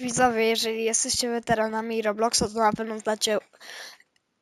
Widzowie, jeżeli jesteście weteranami Robloxa, to na pewno znacie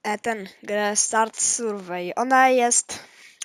e, ten grę Start Survey. Ona jest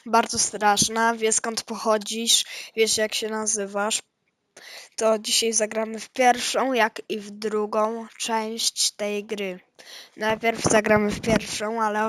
bardzo straszna, wiesz skąd pochodzisz, wiesz jak się nazywasz. To dzisiaj zagramy w pierwszą, jak i w drugą część tej gry. Najpierw zagramy w pierwszą, ale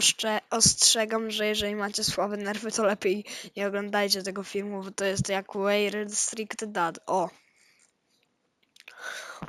ostrzegam, że jeżeli macie słabe nerwy, to lepiej nie oglądajcie tego filmu, bo to jest jak Way Restricted Dad. O!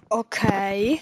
Okej.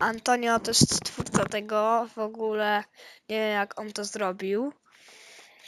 Antonio to jest twórca tego. W ogóle nie wiem jak on to zrobił.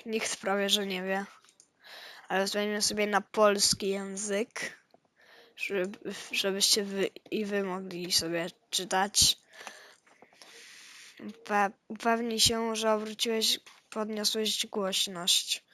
Nikt prawie, że nie wie. Ale zmienimy sobie na polski język. Żeby, żebyście wy i wy mogli sobie czytać. Upe upewnij się, że obróciłeś, podniosłeś głośność.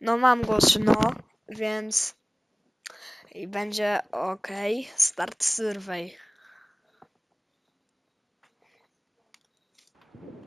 No mam głośno, więc i będzie ok. Start survey.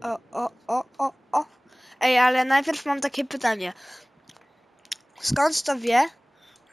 O, o, o, o, o. Ej, ale najpierw mam takie pytanie. Skąd to wie,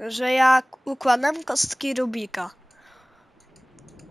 że ja układam kostki Rubika?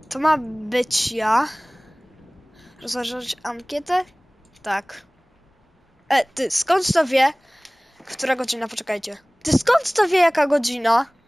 To ma być ja. Rozważać ankietę? Tak. E, ty, skąd to wie? Która godzina? Poczekajcie. Ty, skąd to wie, jaka godzina?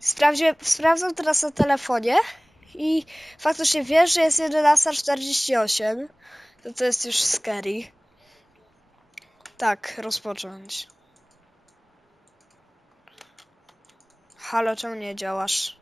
Sprawdziłem, sprawdzam teraz na telefonie i faktycznie wiesz, że jest 11.48. To to jest już scary. Tak, rozpocząć. Halo, czemu nie działasz?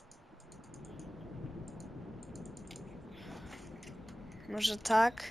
Może tak?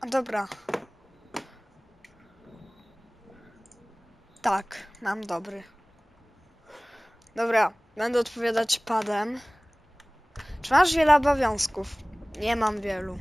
A dobra. Tak, mam dobry. Dobra, będę odpowiadać padem. Czy masz wiele obowiązków? Nie mam wielu.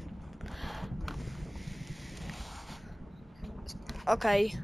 Okej.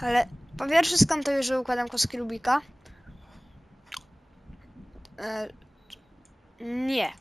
Ale po pierwsze skąd to już, że układam kostki Rubika? E, nie.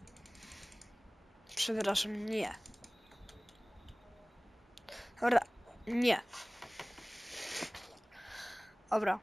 Przepraszam, nie. Dobra, nie. Dobra.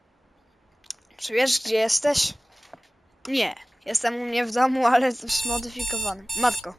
Czy wiesz, gdzie jesteś? Nie. Jestem u mnie w domu, ale zmodyfikowany. Matko.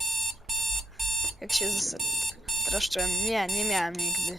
Jak się zastraszczyłem. Nie, nie miałem nigdy.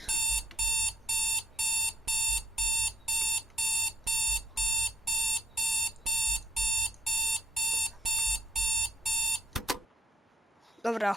Dobra.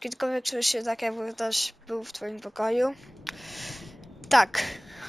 Kiedykolwiek czułeś się tak, jakby ktoś był w twoim pokoju? Tak.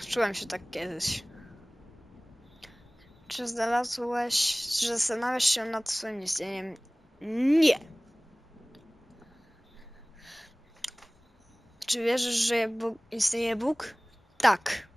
Czułem się tak kiedyś. Czy znalazłeś, że zastanawiasz się nad swoim istnieniem? Nie. Czy wierzysz, że Bóg, istnieje Bóg? Tak.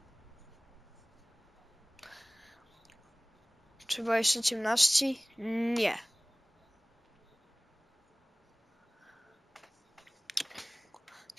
Czy boisz się ciemności? Nie.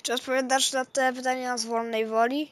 Czy odpowiadasz na te pytania z wolnej woli?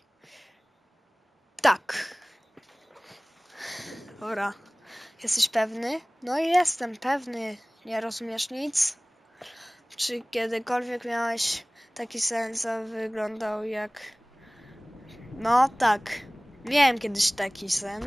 Tak. Dobra. Jesteś pewny? No i jestem pewny. Nie rozumiesz nic? Czy kiedykolwiek miałeś taki sen, co wyglądał jak... No tak. Miałem kiedyś taki sen.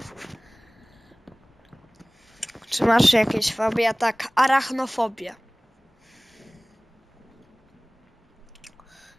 Czy masz jakieś fobie? Tak, arachnofobię.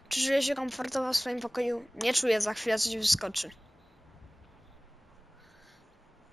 Czy czujesz się komfortowo w swoim pokoju? Nie czuję, za chwilę coś wyskoczy.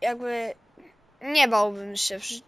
Jakby nie bałbym się. przy-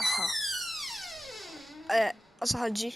Aha. E, o co chodzi?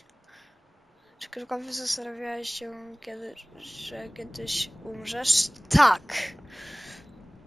Czy kiedykolwiek zastanawiałeś się, kiedy, że kiedyś umrzesz? Tak.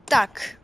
Tak.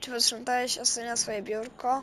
Czy posprzątałeś ostatnio swoje biurko?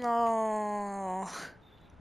No.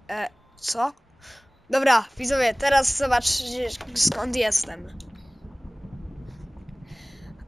E, co? Dobra, widzowie, teraz zobaczcie skąd jestem.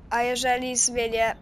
A jeżeli zmienię...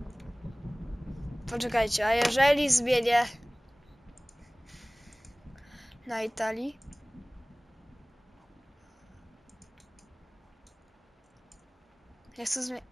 Poczekajcie, a jeżeli zmienię... Na Italii? Ja chcę zmienić...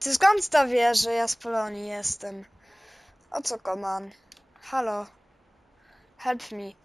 Ty skąd to wiesz, że ja z Polonii jestem? O co, koman? Halo? Help me.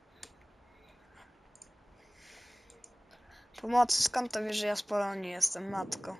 Pomocy, skąd to wiesz, że ja z Polonii jestem, matko?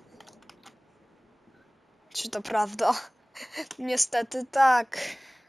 Czy to prawda? Niestety tak.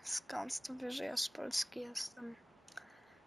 Skąd to wiesz, że ja z Polski jestem?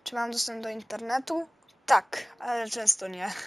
Czy mam dostęp do internetu? Tak, ale często nie.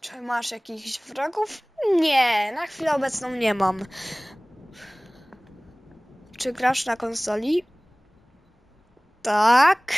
Czy masz jakichś wrogów? Nie, na chwilę obecną nie mam. Czy grasz na konsoli? Tak.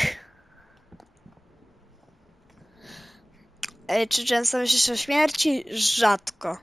E, Czy często myślisz o śmierci? Rzadko.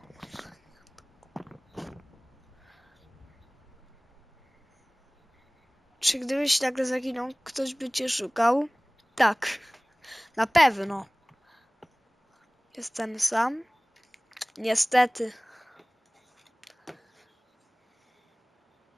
Czy gdybyś nagle zaginął, ktoś by cię szukał? Tak. Na pewno. Jestem sam? Niestety.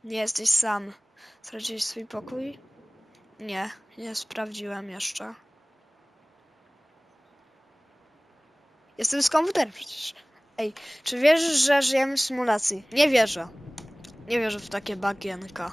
Nie jesteś sam. Straciłeś swój pokój? Nie, nie sprawdziłem jeszcze. Jestem z komputerem przecież. Ej, czy wierzysz, że żyjemy w symulacji? Nie wierzę. Nie wierzę w takie bagienka.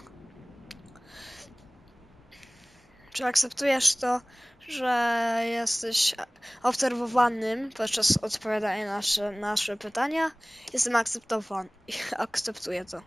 Czy akceptujesz to, że jesteś obserwowanym podczas odpowiadania na nasze, nasze pytania? Jestem akceptowany. Akceptuję to.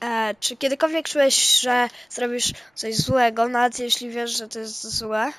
E, czy kiedykolwiek czułeś, że zrobisz coś złego, nawet jeśli wiesz, że to jest złe?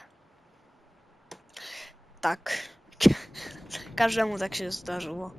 Tak. Każdemu tak się zdarzyło.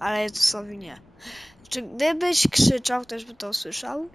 Ale Jezusowi nie. Czy gdybyś krzyczał, ktoś by to usłyszał?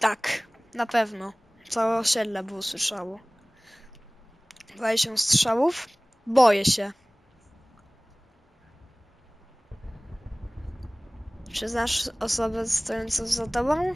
Tak, na pewno. Całe osiedle by usłyszało. Boję się strzałów? Boję się. Czy znasz osobę stojącą za tobą?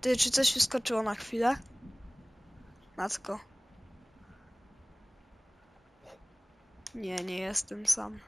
Ty, czy coś wyskoczyło na chwilę? Matko. Nie, nie jestem sam.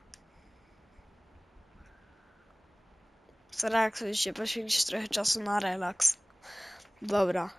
Zrelaksuj się, poświęcić trochę czasu na relaks. Dobra.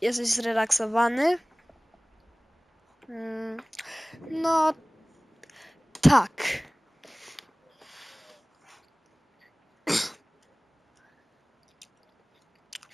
Jesteś zrelaksowany? Mm, no, tak.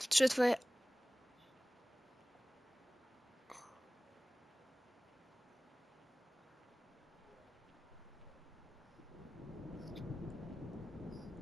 Czy twoje...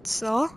Co?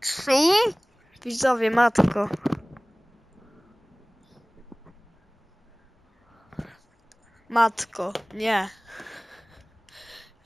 Co? Widzowie, matko. Matko, nie.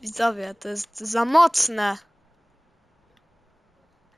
Widzowie, to jest za mocne.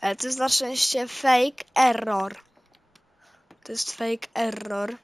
Ale to jest na szczęście fake error. To jest fake error.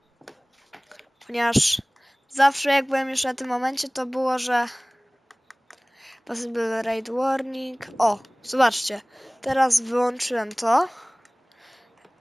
Ponieważ zawsze jak byłem już na tym momencie, to było, że Possible Raid Warning. O, zobaczcie. Teraz wyłączyłem to.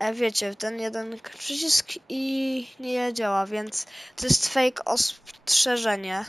E, wiecie, ten jeden przycisk i nie działa, więc to jest fake ostrzeżenie.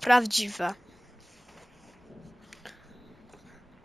Prawdziwe.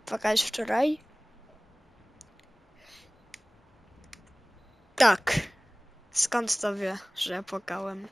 Płakałeś wczoraj? Tak. Skąd to wie, że ja płakałem?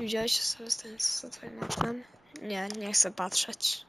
Czy widziałeś sobie z twoim oknem? Nie, nie chcę patrzeć.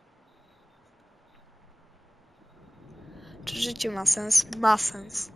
Czy życie ma sens? Ma sens.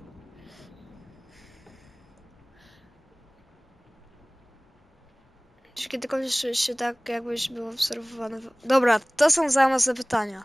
Czy kiedykolwiek się tak, jakbyś był obserwowany? Dobra, to są za mocne pytania.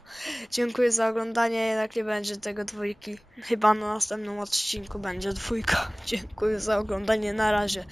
Dziękuję za oglądanie, jednak nie będzie tego dwójki. Chyba na następnym odcinku będzie dwójka. Dziękuję za oglądanie, na razie.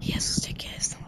Jezus, jak ja jestem.